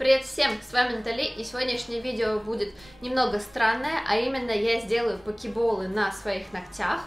Привет всем, с вами Натали, и сегодняшнее видео будет немного странное, а именно я сделаю покеболы на своих ногтях.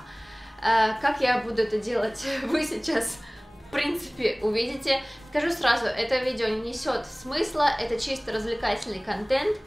Э, как я буду это делать, вы сейчас в принципе увидите. Скажу сразу, это видео не несет смысла, это чисто развлекательный контент.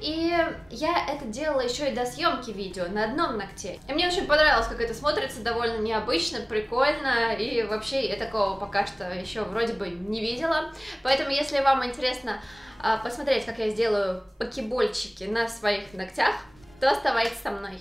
И я это делала еще и до съемки видео на одном ногте. И мне очень понравилось, как это смотрится, довольно необычно, прикольно, и вообще я такого пока что еще вроде бы не видела. Поэтому, если вам интересно а, посмотреть, как я сделаю покебольчики на своих ногтях, то оставайтесь со мной.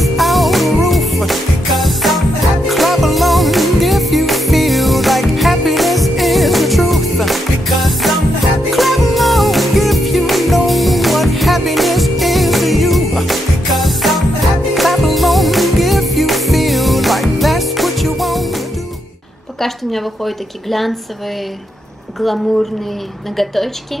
Пока что у меня выходят такие глянцевые, гламурные ноготочки.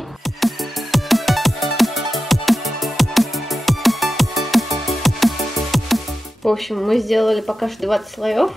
В общем, мы сделали пока что 20 слоев.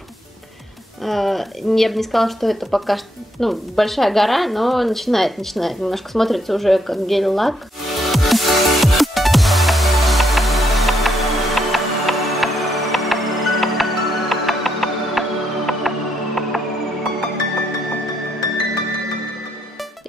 Э, я бы не сказала, что это пока что ну, большая гора, но начинает, начинает. Немножко смотрится уже как гель-лак.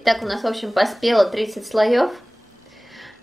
Так у нас, в общем, поспело 30 слоев.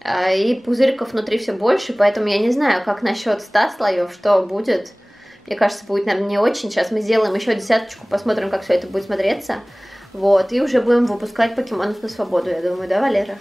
А, и пузырьков внутри все больше, поэтому я не знаю, как насчет 100 слоев, что будет. Мне кажется, будет, наверное, не очень. Сейчас мы сделаем еще десяточку, посмотрим, как все это будет смотреться. Вот, и уже будем выпускать покемонов на свободу, я думаю, да, Валера?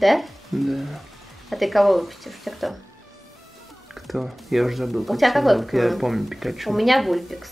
Да? Да. А ты кого выпустишь? У тебя кто? Кто? Я уже забыл. У тебя какой покемон? Я помню Пикачу. У меня Вульпикс.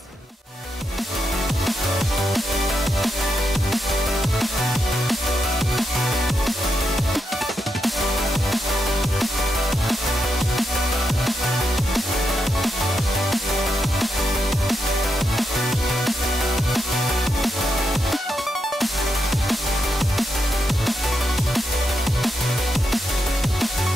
Bye.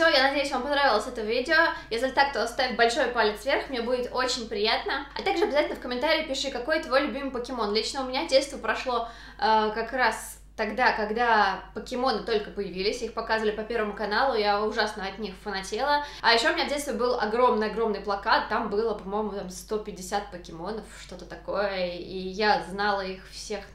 Все, я надеюсь, вам понравилось это видео. Если так, то ставь большой палец вверх, мне будет очень приятно. А также обязательно в комментарии пиши, какой твой любимый покемон. Лично у меня детство прошло э, как раз тогда, когда покемоны только появились, их показывали по Первому каналу, я ужасно от них фанатела. А еще у меня в детстве был огромный-огромный плакат, там было, по-моему, там 150 покемонов, что-то такое, и я знала их всех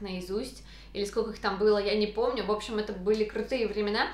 наизусть или сколько их там было, я не помню. В общем, это были крутые времена.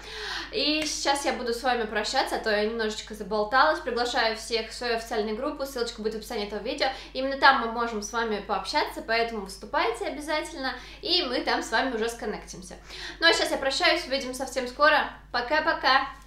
И сейчас я буду с вами прощаться, а то я немножечко заболталась. Приглашаю всех в свою официальную группу, ссылочка будет в описании этого видео. Именно там мы можем с вами пообщаться, поэтому вступайте обязательно, и мы там с вами уже сконнектимся. Ну а сейчас я прощаюсь, увидимся совсем скоро. Пока-пока!